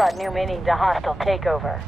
Brought new meaning to hostile takeover.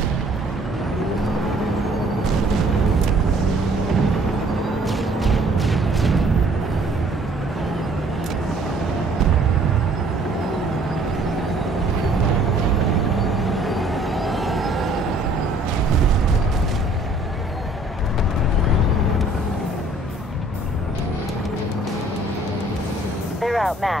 Outmatched.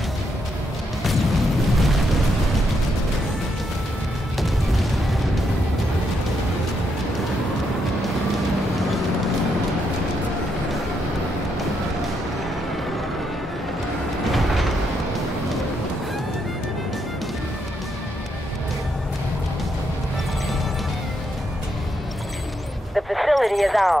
他就是我。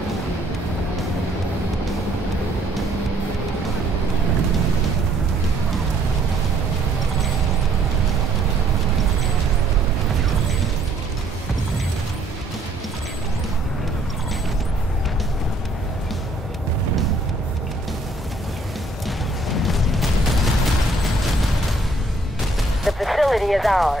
Iya,